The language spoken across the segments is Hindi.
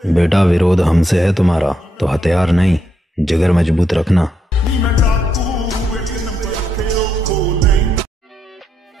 बेटा विरोध हमसे है तुम्हारा तो हथियार नहीं, जिगर मज़बूत रखना।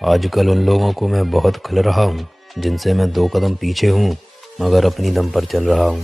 आजकल उन लोगों को मैं बहुत खल रहा हूँ, जिनसे मैं दो कदम पीछे हूँ, मगर अपनी दम पर चल रहा हूँ।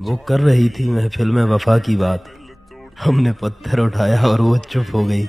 वो कर रही थी महफिल में वफा की बात। हमने पत्थर उठाया और वो चुप हो गई।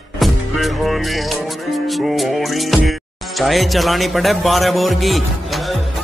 चाहे चलानी पड़े बारह बोर की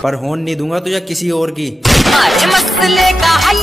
पर होन नहीं दूँगा तुझे किसी और की। मसले का हल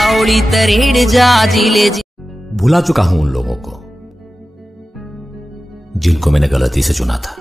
आवड़ी तरेड़ जा ज़िले जी। भुला चुका हूँ उन लोगों को जिनको मैंने गलती से चुना था।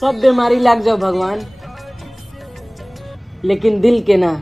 सब बीमारी लग जाओ भगवान लेकिन दिल के ना।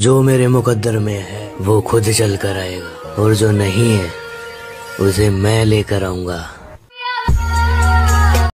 जो मेरे मुकद्दर में है, वो खुद चल कर आएगा। और जो नहीं है, उसे मैं लेकर आऊँगा।